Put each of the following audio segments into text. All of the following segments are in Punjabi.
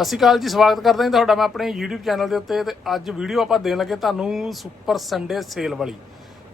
ਸਤਿ ਸ਼੍ਰੀ ਅਕਾਲ ਜੀ, ਸਵਾਗਤ ਕਰਦਾ ਹਾਂ ਤੁਹਾਡਾ ਮੈਂ ਆਪਣੇ YouTube ਚੈਨਲ ਦੇ ਉੱਤੇ ਤੇ ਅੱਜ ਵੀਡੀਓ ਆਪਾਂ ਦੇਣ ਲੱਗੇ ਤੁਹਾਨੂੰ ਸੁਪਰ ਸੰਡੇ ਸੇਲ ਵਾਲੀ।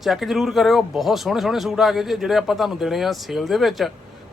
ਚੈੱਕ ਜਰੂਰ ਕਰਿਓ, ਬਹੁਤ ਸੋਹਣੇ ਸੋਹਣੇ ਸੂਟ ਆ ਗਏ ਜੀ, ਜਿਹੜੇ ਆਪਾਂ ਤੁਹਾਨੂੰ ਦੇਣੇ ਆ ਸੇਲ ਦੇ ਵਿੱਚ।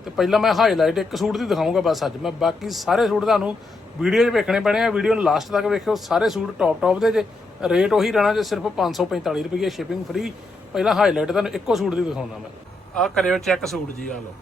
ਤੇ ਪਹਿਲਾਂ ਮੈਂ ਹਾਈਲਾਈਟ ਇੱਕ ਸੂਟ ਦੀ ਦਿਖਾਉਂਗਾ ਬਸ ਅੱਜ। ਮੈਂ ਬਾਕੀ ਸਾਰੇ ਸੂਟ ਤੁਹਾਨੂੰ ਵੀਡੀਓ 'ਚ ਵੇਖਣੇ ਪੈਣੇ ਆ, ਵੀਡੀਓ ਨੂੰ ਲਾਸਟ ਤੱਕ ਵੇਖਿਓ, ਸਾਰੇ ਸੂਟ ਟੌਪ ਟੌਪ ਦੇ ਜੇ। ਰੇਟ ਉਹੀ ਰਹਿਣਾ ਜੇ ਸਿਰਫ 545 ਰੁਪਏ ਸ਼ਿਪਿੰਗ ਫ੍ਰੀ ਪਹਿਲਾਂ ਹਾਈਲਾਈਟ ਤੁਹਾਨੂੰ ਇੱਕੋ ਸੂਟ ਦੀ ਦਿਖਾਉਣਾ ਮੈਂ। ਆਹ ਕਰਿਓ ਚੈੱਕ ਸੂਟ ਜੀ ਆ ਲਓ।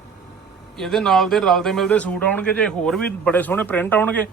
ਇਹਦੇ ਨਾਲ ਦੇ ਰਲਦੇ ਮਿਲਦੇ ਸੂਟ ਆਉਣਗੇ ਜੇ, ਹੋਰ ਵੀ ਬੜੇ ਸੋਹਣੇ ਪ੍ਰਿੰਟ ਆਉਣਗੇ।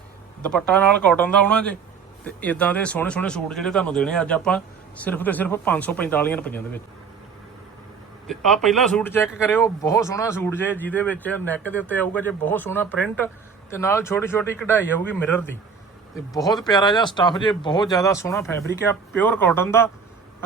ਦੁਪੱਟਾ ਨਾਲ ਕਾਟਨ ਦਾ ਆਉਣਾ ਜੇ, ਤੇ ਇਦਾਂ ਦੇ ਸੋਹਣੇ ਸੋਹਣੇ ਸੂਟ ਜਿਹੜੇ ਤੁਹਾਨੂੰ ਦੇਣੇ ਆ, ਅੱਜ ਆਪਾਂ ਸਿਰਫ ਤੇ ਸਿਰਫ 545 ਰੁਪਈਆਂ ਦੇ ਵਿੱਚ। ਤੇ ਆ ਪਹਿਲਾ ਸੂਟ ਚੈੱਕ ਕਰਿਓ, ਬਹੁਤ ਸੋਹਣਾ ਸੂਟ ਜੇ, ਜਿਹਦੇ ਵਿੱਚ ਨੈਕ ਦੇ ਉੱਤੇ ਆਊਗਾ ਜੇ, ਬਹੁਤ ਸੋਹਣਾ ਪ੍ਰਿੰਟ ਤੇ ਨਾਲ ਛੋਟੀ ਛੋਟੀ ਕਢਾਈ ਆਊਗੀ ਮਿਰਰ ਦੀ। ਤੇ ਬਹੁਤ ਪਿਆਰਾ ਜਿਹਾ ਸਟੱਫ ਜੇ, ਬਹੁਤ ਜ਼ਿਆਦਾ ਸੋਹਣਾ ਫੈਬਰਿਕ ਆ ਪਿਓਰ ਕਾਟਨ ਦਾ।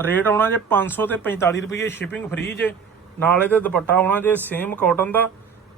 ਰੇਟ ਆਉਣਾ ਜੇ 500 ਤੇ 45 ਰੁਪਏ ਸ਼ਿਪਿੰਗ ਫ੍ਰੀ ਜੇ। ਨਾਲ ਇਹਦੇ ਦੁਪੱਟਾ ਆਉਣਾ ਜੇ ਸੇਮ ਕਾਟਨ ਦਾ,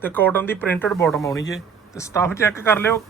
ਤੇ ਕਾਟਨ ਦੀ ਪ੍ਰਿੰਟਡ ਬਾਟਮ ਆਉਣੀ ਜੇ। ਤੇ ਸਟੱਫ ਚੈੱਕ ਕਰ ਲਿਓ।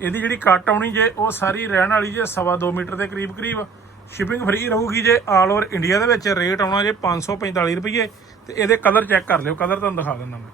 ਇਹਦੀ ਜਿਹੜੀ ਕੱਟ ਆਉਣੀ ਜੇ, ਉਹ ਸਾਰੀ ਰਹਿਣ ਵਾਲੀ ਜੇ ਸਵਾ 2 ਮੀਟਰ ਦੇ ਕਰੀਬ ਕਰੀਬ। ਸ਼ਿਪਿੰਗ ਫ੍ਰੀ ਰਹੂਗੀ ਜੇ ਆਲ ਓਵਰ ਇੰਡੀਆ ਦੇ ਵਿੱਚ ਰੇਟ ਆਉਣਾ ਜੇ 545 ਰੁਪਏ ਤੇ ਇਹਦੇ ਕਲਰ ਚੈੱਕ ਕਰ ਲਿਓ ਕਲਰ ਤੁਹਾਨੂੰ ਦਿਖਾ ਦਿੰਦਾ ਮੈਂ।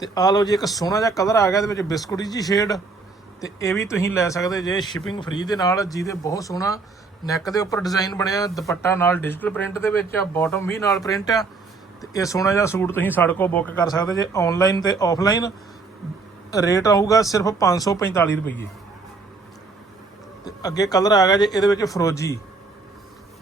ਤੇ ਆ ਲਓ ਜੀ, ਇੱਕ ਸੋਹਣਾ ਜਿਹਾ ਕਲਰ ਆ ਗਿਆ ਇਹਦੇ ਵਿੱਚ ਬਿਸਕੁਟ ਜੀ ਸ਼ੇਡ ਤੇ ਇਹ ਵੀ ਤੁਸੀਂ ਲੈ ਸਕਦੇ ਜੇ ਸ਼ਿਪਿੰਗ ਫ੍ਰੀ ਦੇ ਨਾਲ, ਜਿਹਦੇ ਬਹੁਤ ਸੋਹਣਾ ਨੈਕ ਦੇ ਉੱਪਰ ਡਿਜ਼ਾਈਨ ਬਣਿਆ, ਦੁਪੱਟਾ ਨਾਲ ਡਿਜੀਟਲ ਪ੍ਰਿੰਟ ਦੇ ਵਿੱਚ ਆ ਬਾਟਮ ਵੀ ਨਾਲ ਪ੍ਰਿੰਟ ਆ। ਤੇ ਇਹ ਸੋਹਣਾ ਜਿਹਾ ਸੂਟ ਤੁਸੀਂ ਸਾਡੇ ਕੋਲ ਬੁੱਕ ਕਰ ਸਕਦੇ ਜੇ ਆਨਲਾਈਨ ਤੇ ਆਫਲਾਈਨ ਰੇਟ ਆਊਗਾ ਸਿਰਫ 545 ਰੁਪਏ ਤੇ ਅੱਗੇ ਕਲਰ ਆ ਗਿਆ ਜੇ, ਇਹਦੇ ਵਿੱਚ ਫਰੋਜੀ।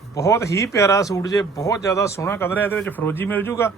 ਬਹੁਤ ਹੀ ਪਿਆਰਾ ਸੂਟ ਜੇ, ਬਹੁਤ ਜ਼ਿਆਦਾ ਸੋਹਣਾ ਕਲਰ ਹੈ, ਇਹਦੇ ਵਿੱਚ ਫਰੋਜੀ ਮਿਲ ਜੂਗਾ।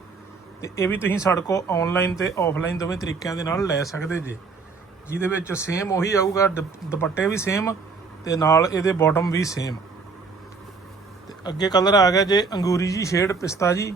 ਤੇ ਇਹ ਵੀ ਤੁਸੀਂ ਸਾਡੇ ਕੋਲ ਆਨਲਾਈਨ ਤੇ ਆਫਲਾਈਨ ਦੋਵੇਂ ਤਰੀਕਿਆਂ ਦੇ ਨਾਲ ਲੈ ਸਕਦੇ ਜੇ। ਜਿਹਦੇ ਵਿੱਚ ਸੇਮ ਉਹੀ ਆਊਗਾ ਦੁ- ਦੁਪੱਟੇ ਵੀ ਸੇਮ ਤੇ ਨਾਲ ਇਹਦੇ ਬਾਟਮ ਵੀ ਸੇਮ ਤੇ ਅੱਗੇ ਕਲਰ ਆ ਗਿਆ ਜੇ, ਅੰਗੂਰੀ ਜੀ ਸ਼ੇਡ ਪਿਸਤਾ ਜੀ।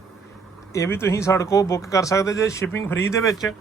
ਇਹ ਵੀ ਤੁਸੀਂ ਸਾਡੇ ਕੋਲ ਬੁੱਕ ਕਰ ਸਕਦੇ ਜੇ ਸ਼ਿਪਿੰਗ ਫ੍ਰੀ ਦੇ ਵਿੱਚ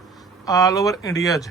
ਆਲ ਓਵਰ ਇੰਡੀਆ 'ਚ।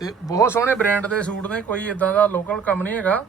ਤੇ ਬਹੁਤ ਸੋਹਣੇ ਬ੍ਰਾਂਡ ਦੇ ਸੂਟ ਨੇ, ਕੋਈ ਇਦਾਂ ਦਾ ਲੋਕਲ ਕੰਮ ਨਹੀਂ ਹੈਗਾ,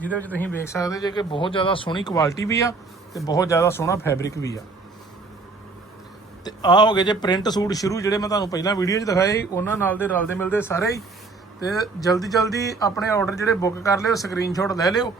ਜਿਹਦੇ ਵਿੱਚ ਤੁਸੀਂ ਵੇਖ ਸਕਦੇ ਜੇ ਕਿ ਬਹੁਤ ਜ਼ਿਆਦਾ ਸੋਹਣੀ ਕੁਆਲਿਟੀ ਵੀ ਆ ਤੇ ਬਹੁਤ ਜ਼ਿਆਦਾ ਸੋਹਣਾ ਫੈਬਰਿਕ ਵੀ ਆ। ਤੇ ਆ ਹੋ ਗਏ ਜੇ ਪ੍ਰਿੰਟ ਸੂਟ ਸ਼ੁਰੂ, ਜਿਹੜੇ ਮੈਂ ਤੁਹਾਨੂੰ ਪਹਿਲਾਂ ਵੀਡੀਓ 'ਚ ਦਿਖਾਏ ਸੀ, ਉਹਨਾਂ ਨਾਲ ਦੇ ਰਲਦੇ ਮਿਲਦੇ ਸਾਰੇ ਹੀ। ਤੇ ਜਲਦੀ ਜਲਦੀ ਆਪਣੇ ਆਰਡਰ ਜਿਹੜੇ ਬੁੱਕ ਕਰ ਲਿਓ ਸਕਰੀਨਸ਼ਾਟ ਲੈ ਲਿਓ,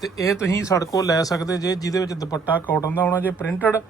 ਤੇ ਇਹ ਤੁਸੀਂ ਸਾਡੇ ਕੋਲ ਲੈ ਸਕਦੇ ਜੇ, ਜਿਹਦੇ ਵਿੱਚ ਦੁਪੱਟਾ ਕਾਟਨ ਦਾ ਹੋਣਾ ਜੇ ਪ੍ਰਿੰਟਡ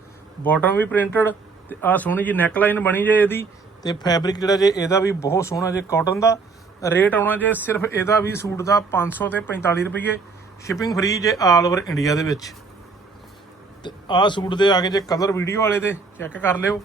ਬਾਟਮ ਵੀ ਪ੍ਰਿੰਟਡ ਤੇ ਆ ਸੋਹਣੀ ਜੀ ਨੈਕਲਾਈਨ ਬਣੀ ਜੇ ਇਹਦੀ, ਤੇ ਫੈਬਰਿਕ ਜਿਹੜਾ ਜੇ ਇਹਦਾ ਵੀ ਬਹੁਤ ਸੋਹਣਾ ਜੇ ਕਾਟਨ ਦਾ। ਰੇਟ ਆਉਣਾ ਜੇ ਸਿਰਫ ਇਹਦਾ ਵੀ ਸੂਟ ਦਾ 500 ਤੇ 45 ਰੁਪਏ ਸ਼ਿਪਿੰਗ ਫ੍ਰੀ ਜੇ ਆਲ ਓਵਰ ਇੰਡੀਆ ਦੇ ਵਿੱਚ। ਤੇ ਆਹ ਸੂਟ ਦੇ ਆ ਗਏ ਜੇ ਕਲਰ ਵੀਡੀਓ ਵਾਲੇ ਦੇ ਚੈੱਕ ਕਰ ਲਿਓ।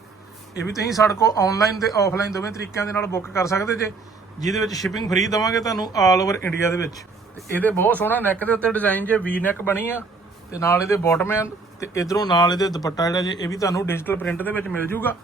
ਇਹ ਵੀ ਤੁਸੀਂ ਸਾਡੇ ਕੋਲ ਆਨਲਾਈਨ ਤੇ ਆਫਲਾਈਨ ਦੋਵੇਂ ਤਰੀਕਿਆਂ ਦੇ ਨਾਲ ਬੁੱਕ ਕਰ ਸਕਦੇ ਜੇ, ਜਿਹਦੇ ਵਿੱਚ ਸ਼ਿਪਿੰਗ ਫ੍ਰੀ ਦਵਾਂਗੇ ਤੁਹਾਨੂੰ ਆਲ ਓਵਰ ਇੰਡੀਆ ਦੇ ਵਿੱਚ। ਤੇ ਇਹਦੇ ਬਹੁਤ ਸੋਹਣਾ ਨੈਕ ਦੇ ਉੱਤੇ ਡਿਜ਼ਾਈਨ ਜੇ ਵੀ ਨੈਕ ਬਣੀ ਆ, ਤੇ ਨਾਲ ਇਹਦੇ ਬਾਟਮ ਆ ਤੇ ਇਧਰੋਂ ਨਾਲ ਇਹਦੇ ਦੁਪੱਟਾ ਜਿਹੜਾ ਜੇ, ਇਹ ਵੀ ਤੁਹਾਨੂੰ ਡਿਜੀਟਲ ਪ੍ਰਿੰਟ ਦੇ ਵਿੱਚ ਮਿਲ ਜੂਗਾ।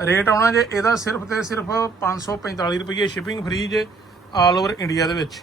ਰੇਟ ਆਉਣਾ ਜੇ ਇਹਦਾ ਸਿਰਫ ਤੇ ਸਿਰਫ 545 ਰੁਪਏ ਸ਼ਿਪਿੰਗ ਫ੍ਰੀ ਜੇ ਆਲ ਓਵਰ ਇੰਡੀਆ ਦੇ ਵਿੱਚ।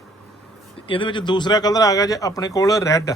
ਤੇ ਇਹਦੇ ਵਿੱਚ ਦੂਸਰਾ ਕਲਰ ਆ ਗਿਆ ਜੇ ਆਪਣੇ ਕੋਲ ਰੈੱਡ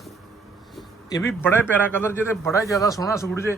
ਇਹ ਵੀ ਬੜਾ ਪਿਆਰਾ ਕਲਰ ਜਿਹਦੇ ਬੜਾ ਹੀ ਜ਼ਿਆਦਾ ਸੋਹਣਾ ਸੂਟ ਜੇ।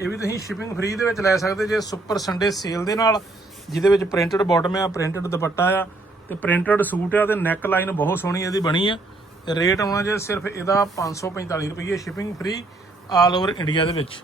ਇਹ ਵੀ ਤੁਸੀਂ ਸ਼ਿਪਿੰਗ ਫ੍ਰੀ ਦੇ ਵਿੱਚ ਲੈ ਸਕਦੇ ਜੇ ਸੁਪਰ ਸੰਡੇ ਸੇਲ ਦੇ ਨਾਲ, ਜਿਹਦੇ ਵਿੱਚ ਪ੍ਰਿੰਟਡ ਬਾਟਮ ਆ ਪ੍ਰਿੰਟਡ ਦੁਪੱਟਾ ਆ, ਤੇ ਪ੍ਰਿੰਟਡ ਸੂਟ ਆ ਤੇ ਨੈਕ ਲਾਈਨ ਬਹੁਤ ਸੋਹਣੀ ਇਹਦੀ ਬਣੀ ਆ। ਤੇ ਰੇਟ ਆਉਣਾ ਜੇ ਸਿਰਫ ਇਹਦਾ 545 ਰੁਪਏ shipping free all over India ਦੇ ਵਿੱਚ।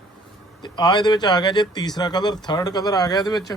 ਤੇ ਆ ਇਹਦੇ ਵਿੱਚ ਆ ਗਿਆ ਜੇ ਤੀਸਰਾ ਕਲਰ ਥਰਡ ਕਲਰ ਆ ਗਿਆ ਇਹਦੇ ਵਿੱਚ।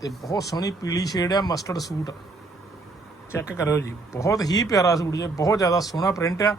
ਤੇ ਬਹੁਤ ਸੋਹਣੀ ਪੀਲੀ ਸ਼ੇਡ ਆ ਮਸਟਰਡ ਸੂਟ। ਚੈੱਕ ਕਰਿਓ ਜੀ। ਬਹੁਤ ਹੀ ਪਿਆਰਾ ਸੂਟ ਜੇ, ਬਹੁਤ ਜ਼ਿਆਦਾ ਸੋਹਣਾ ਪ੍ਰਿੰਟ ਆ।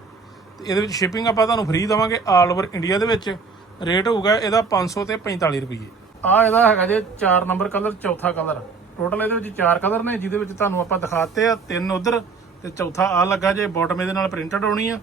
ਤੇ ਇਹਦੇ ਵਿੱਚ ਸ਼ਿਪਿੰਗ ਆਪਾਂ ਤੁਹਾਨੂੰ ਫ੍ਰੀ ਦਵਾਂਗੇ ਆਲ ਓਵਰ ਇੰਡੀਆ ਦੇ ਵਿੱਚ। ਰੇਟ ਹੋਊਗਾ ਇਹਦਾ 500 ਤੇ 45 ਰੁਪਏ ਆ ਇਹਦਾ ਹੈਗਾ ਜੇ 4 ਨੰਬਰ ਕਲਰ ਚੌਥਾ ਕਲਰ ਟੋਟਲ ਇਹਦੇ ਵਿੱਚ 4 ਕਲਰ ਨੇ, ਜਿਹਦੇ ਵਿੱਚ ਤੁਹਾਨੂੰ ਆਪਾਂ ਦਿਖਾਤੇ ਆ ਤਿੰਨ ਉਧਰ ਤੇ ਚੌਥਾ ਆ ਲੱਗਾ ਜੇ ਬਾਟਮ ਇਹਦੇ ਨਾਲ ਪ੍ਰਿੰਟਡ ਹੋਣੀ ਆ।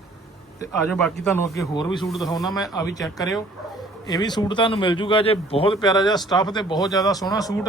ਤੇ ਆਜੋ ਬਾਕੀ ਤੁਹਾਨੂੰ ਅੱਗੇ ਹੋਰ ਵੀ ਸੂਟ ਦਿਖਾਉਣਾ ਮੈਂ, ਆ ਵੀ ਚੈੱਕ ਕਰਿਓ। ਇਹ ਵੀ ਸੂਟ ਤੁਹਾਨੂੰ ਮਿਲ ਜੂਗਾ ਜੇ, ਬਹੁਤ ਪਿਆਰਾ ਜਿਹਾ ਸਟੱਫ ਤੇ ਬਹੁਤ ਜ਼ਿਆਦਾ ਸੋਹਣਾ ਸੂਟ।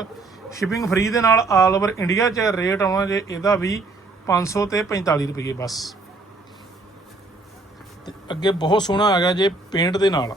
ਸ਼ਿਪਿੰਗ ਫ੍ਰੀ ਦੇ ਨਾਲ ਆਲ ਓਵਰ ਇੰਡੀਆ 'ਚ ਰੇਟ ਆਉਣਾ ਜੇ, ਇਹਦਾ ਵੀ 500 ਤੇ 45 ਰੁਪਏ ਬਸ। ਤੇ ਅੱਗੇ ਬਹੁਤ ਸੋਹਣਾ ਆ ਗਿਆ ਜੇ ਪੇਂਟ ਦੇ ਨਾਲ।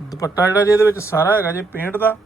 ਦੁਪੱਟਾ ਜਿਹੜਾ ਜੇ ਇਹਦੇ ਵਿੱਚ ਸਾਰਾ ਹੈਗਾ ਜੇ ਪੇਂਟ ਦਾ,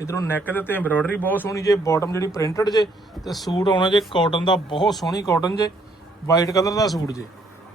ਇਧਰੋਂ ਨੈਕ ਦੇ ਉੱਤੇ ਐਮਬ੍ਰੋਇਡਰੀ ਬਹੁਤ ਸੋਹਣੀ ਜੇ ਬਾਟਮ ਜਿਹੜੀ ਪ੍ਰਿੰਟਡ ਜੇ, ਤੇ ਸੂਟ ਆਉਣਾ ਜੇ ਕਾਟਨ ਦਾ ਬਹੁਤ ਸੋਹਣੀ ਕਾਟਨ ਜੇ ਵਾਈਟ ਕਲਰ ਦਾ ਸੂਟ ਜੇ।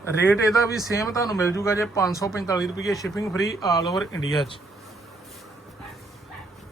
ਰੇਟ ਇਹਦਾ ਵੀ ਸੇਮ ਤੁਹਾਨੂੰ ਮਿਲ ਜੂਗਾ ਜੇ 545 ਰੁਪਏ shipping free all over India 'ਚ।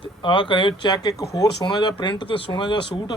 ਤੇ ਆਹ ਕਰਿਓ ਚੈੱਕ ਇੱਕ ਹੋਰ ਸੋਹਣਾ ਜਿਹਾ ਪ੍ਰਿੰਟ ਤੇ ਸੋਹਣਾ ਜਿਹਾ ਸੂਟ।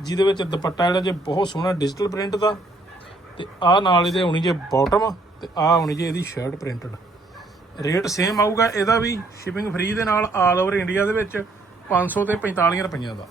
ਜਿਹਦੇ ਵਿੱਚ ਦੁਪੱਟਾ ਜਿਹੜਾ ਜੇ ਬਹੁਤ ਸੋਹਣਾ ਡਿਜੀਟਲ ਪ੍ਰਿੰਟ ਦਾ, ਤੇ ਆਹ ਨਾਲ ਇਹਦੇ ਹੋਣੀ ਜੇ ਬਾਟਮ ਤੇ ਆਹ ਹੋਣੀ ਜੇ ਇਹਦੀ ਸ਼ਰਟ ਪ੍ਰਿੰਟਡ ਰੇਟ ਸੇਮ ਆਊਗਾ ਇਹਦਾ ਵੀ ਸ਼ਿਪਿੰਗ ਫ੍ਰੀ ਦੇ ਨਾਲ ਆਲ ਓਵਰ ਇੰਡੀਆ ਦੇ ਵਿੱਚ 500 ਤੇ 45 ਰੁਪਈਆਂ ਦਾ।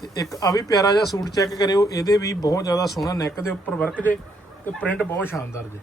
ਤੇ ਇੱਕ ਆ ਵੀ ਪਿਆਰਾ ਜਿਹਾ ਸੂਟ ਚੈੱਕ ਕਰਿਓ, ਇਹਦੇ ਵੀ ਬਹੁਤ ਜ਼ਿਆਦਾ ਸੋਹਣਾ ਨੈਕ ਦੇ ਉੱਪਰ ਵਰਕ ਜੇ, ਤੇ ਪ੍ਰਿੰਟ ਬਹੁਤ ਸ਼ਾਨਦਾਰ ਜੇ।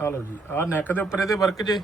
ਆ ਲਓ ਜੀ, ਆ ਨੈਕ ਦੇ ਉੱਪਰ ਇਹਦੇ ਵਰਕ ਜੇ,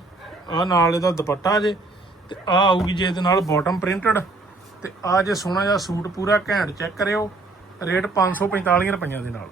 ਆ ਨਾਲ ਇਹਦਾ ਦੁਪੱਟਾ ਜੇ, ਤੇ ਆ ਆਊਗੀ ਜੇ ਇਹਦੇ ਨਾਲ ਬਾਟਮ ਪ੍ਰਿੰਟਡ ਤੇ ਆ ਜੇ ਸੋਹਣਾ ਜਿਹਾ ਸੂਟ ਪੂਰਾ ਘੈਂਟ ਚੈੱਕ ਕਰਿਓ, ਰੇਟ 545 ਰੁਪਈਆਂ ਦੇ ਨਾਲ।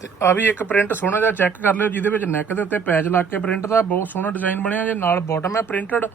ਤੇ ਆ ਵੀ ਇੱਕ ਪ੍ਰਿੰਟ ਸੋਹਣਾ ਜਿਹਾ ਚੈੱਕ ਕਰ ਲਿਓ, ਜਿਹਦੇ ਵਿੱਚ ਨੈਕ ਦੇ ਉੱਤੇ ਪੈਚ ਲਾ ਕੇ ਪ੍ਰਿੰਟ ਦਾ ਬਹੁਤ ਸੋਹਣਾ ਡਿਜ਼ਾਈਨ ਬਣਿਆ ਜੇ, ਨਾਲ ਬਾਟਮ ਹੈ ਪ੍ਰਿੰਟਡ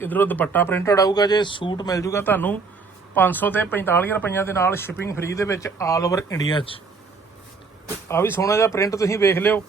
ਇਧਰੋਂ ਦੁਪੱਟਾ ਪ੍ਰਿੰਟਡ ਆਊਗਾ ਜੇ, ਸੂਟ ਮਿਲ ਜੂਗਾ ਤੁਹਾਨੂੰ 500 ਤੇ 45 ਰੁਪਈਆਂ ਦੇ ਨਾਲ ਸ਼ਿਪਿੰਗ ਫ੍ਰੀ ਦੇ ਵਿੱਚ ਆਲ ਓਵਰ ਇੰਡੀਆ 'ਚ। ਆ ਵੀ ਸੋਹਣਾ ਜਿਹਾ ਪ੍ਰਿੰਟ ਤੁਸੀਂ ਵੇਖ ਲਿਓ,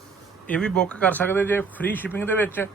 ਇਹ ਵੀ ਬੁੱਕ ਕਰ ਸਕਦੇ ਜੇ ਫ੍ਰੀ ਸ਼ਿਪਿੰਗ ਦੇ ਵਿੱਚ,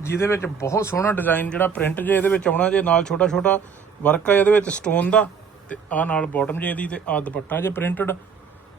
ਜਿਹਦੇ ਵਿੱਚ ਬਹੁਤ ਸੋਹਣਾ ਡਿਜ਼ਾਈਨ ਜਿਹੜਾ ਪ੍ਰਿੰਟ ਜੇ ਇਹਦੇ ਵਿੱਚ ਆਉਣਾ ਜੇ, ਨਾਲ ਛੋਟਾ ਛੋਟਾ ਵਰਕ ਹੈ ਇਹਦੇ ਵਿੱਚ ਸਟੋਨ ਦਾ ਤੇ ਆ ਨਾਲ ਬਾਟਮ ਜੇ ਇਹਦੀ ਤੇ ਆ ਦੁਪੱਟਾ ਜੇ ਪ੍ਰਿੰਟਡ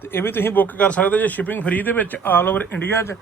ਤੇ ਇਹ ਵੀ ਤੁਸੀਂ ਬੁੱਕ ਕਰ ਸਕਦੇ ਜੇ ਸ਼ਿਪਿੰਗ ਫ੍ਰੀ ਦੇ ਵਿੱਚ ਆਲ ਓਵਰ ਇੰਡੀਆ 'ਚ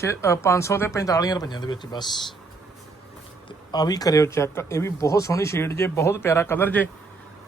ਛੇ- ਅ, 500 ਤੇ 45 ਰੁਪਈਆਂ ਦੇ ਵਿੱਚ ਬਸ। ਤੇ ਆ ਵੀ ਕਰਿਓ ਚੈੱਕ ਇਹ ਵੀ ਬਹੁਤ ਸੋਹਣੀ ਸ਼ੇਡ ਜੇ ਬਹੁਤ ਪਿਆਰਾ ਕਲਰ ਜੇ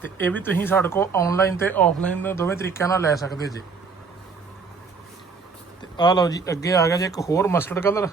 ਤੇ ਇਹ ਵੀ ਤੁਸੀਂ ਸਾਡੇ ਕੋਲ ਆਨਲਾਈਨ ਤੇ ਆਫਲਾਈਨ ਦੋਵੇਂ ਤਰੀਕਿਆਂ ਨਾਲ ਲੈ ਸਕਦੇ ਜੇ। ਤੇ ਆ ਲਓ ਜੀ ਅੱਗੇ ਆ ਗਿਆ ਜੇ ਇੱਕ ਹੋਰ ਮਸਟਰਡ ਕਲਰ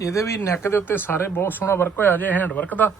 ਇਹਦੇ ਵੀ ਨੈਕ ਦੇ ਉੱਤੇ ਸਾਰੇ ਬਹੁਤ ਸੋਹਣਾ ਵਰਕ ਹੋਇਆ ਜੇ ਹੈਂਡ ਵਰਕ ਦਾ।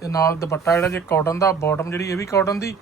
ਤੇ ਨਾਲ ਦੁਪੱਟਾ ਜਿਹੜਾ ਜੇ ਕਾਟਨ ਦਾ ਬਾਟਮ ਜਿਹੜੀ ਇਹ ਵੀ ਕਾਟਨ ਦੀ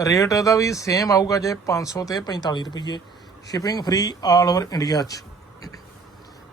ਰੇਟ ਇਹਦਾ ਵੀ ਸੇਮ ਆਊਗਾ ਜੇ 500 ਤੇ 45 ਰੁਪਏ shipping free all over India 'ਚ।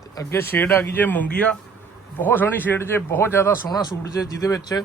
ਤੇ ਅੱਗੇ ਸ਼ੇਡ ਆ ਗਈ ਜੇ ਮੂੰਗੀਆ। ਬਹੁਤ ਸੋਹਣੀ ਸ਼ੇਡ ਜੇ, ਬਹੁਤ ਜ਼ਿਆਦਾ ਸੋਹਣਾ ਸੂਟ ਜੇ, ਜਿਹਦੇ ਵਿੱਚ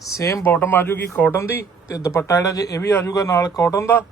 ਸੇਮ ਬਾਟਮ ਆ ਜੂਗੀ ਕਾਟਨ ਦੀ, ਤੇ ਦੁਪੱਟਾ ਜਿਹੜਾ ਜੇ ਇਹ ਵੀ ਆ ਜੂਗਾ ਨਾਲ ਕਾਟਨ ਦਾ।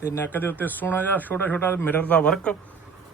ਤੇ ਨੈਕ ਦੇ ਉੱਤੇ ਸੋਹਣਾ ਜਿਹਾ ਛੋਟਾ ਛੋਟਾ ਮਿਰਰ ਦਾ ਵਰਕ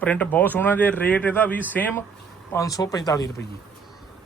ਪ੍ਰਿੰਟ ਬਹੁਤ ਸੋਹਣਾ ਜੇ ਰੇਟ ਇਹਦਾ ਵੀ ਸੇਮ 545 ਰੁਪਏ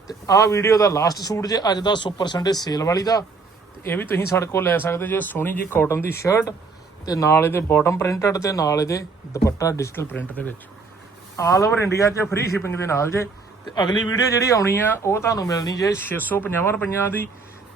ਤੇ ਆਹ ਵੀਡੀਓ ਦਾ ਲਾਸਟ ਸੂਟ ਜੇ ਅੱਜ ਦਾ ਸੁਪਰ ਸੰਡੇ ਸੇਲ ਵਾਲੀ ਦਾ, ਤੇ ਇਹ ਵੀ ਤੁਸੀਂ ਸਾਡੇ ਕੋਲ ਲੈ ਸਕਦੇ ਜੇ ਸੋਹਣੀ ਜੀ ਕਾਟਨ ਦੀ ਸ਼ਰਟ ਤੇ ਨਾਲ ਇਹਦੇ ਬਾਟਮ ਪ੍ਰਿੰਟਡ ਤੇ ਨਾਲ ਇਹਦੇ ਦੁਪੱਟਾ ਡਿਜੀਟਲ ਪ੍ਰਿੰਟ ਦੇ ਵਿੱਚ। ਆਲ ਓਵਰ ਇੰਡੀਆ 'ਚ ਫ੍ਰੀ ਸ਼ਿਪਿੰਗ ਦੇ ਨਾਲ ਜੇ, ਤੇ ਅਗਲੀ ਵੀਡੀਓ ਜਿਹੜੀ ਆਉਣੀ ਆ, ਉਹ ਤੁਹਾਨੂੰ ਮਿਲਣੀ ਜੇ 650 ਰੁਪਈਆਂ ਦੀ,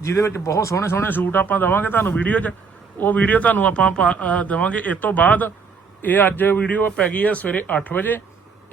ਜਿਹਦੇ ਵਿੱਚ ਬਹੁਤ ਸੋਹਣੇ ਸੋਹਣੇ ਸੂਟ ਆਪਾਂ ਦਵਾਂਗੇ ਤੁਹਾਨੂੰ ਵੀਡੀਓ 'ਚ। ਉਹ ਵੀਡੀਓ ਤੁਹਾਨੂੰ ਆਪਾਂ ਪਾ- ਦੇਵਾਂਗੇ ਇਸ ਤੋਂ ਬਾਅਦ, ਇਹ ਅੱਜ ਵੀਡੀਓ ਪੈ ਗਈ ਹੈ ਸਵੇਰੇ 8 ਵਜੇ,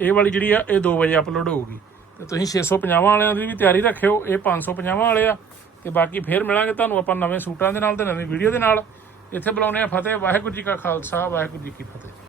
ਇਹ ਵਾਲੀ ਜਿਹੜੀ ਆ, ਇਹ 2 ਵਜੇ ਅਪਲੋਡ ਹੋਊਗੀ। ਤੇ ਤੁਸੀਂ 650 ਵਾਲਿਆਂ ਦੀ ਵੀ ਤਿਆਰੀ ਰੱਖਿਓ, ਇਹ 550 ਵਾਲੇ ਆ। ਤੇ ਬਾਕੀ ਫੇਰ ਮਿਲਾਂਗੇ ਤੁਹਾਨੂੰ, ਆਪਾਂ ਨਵੇਂ ਸੂਟਾਂ ਦੇ ਨਾਲ ਤੇ ਨਵੀਂ ਵੀਡੀਓ ਦੇ ਨਾਲ। ਇੱਥੇ ਬੁਲਾਉਂਦੇ ਆ ਫਤਿਹ, ਵਾਹਿਗੁਰੂ ਜੀ ਕਾ ਖਾਲਸਾ, ਵਾਹਿਗੁਰੂ ਜੀ ਕੀ ਫਤਿਹ।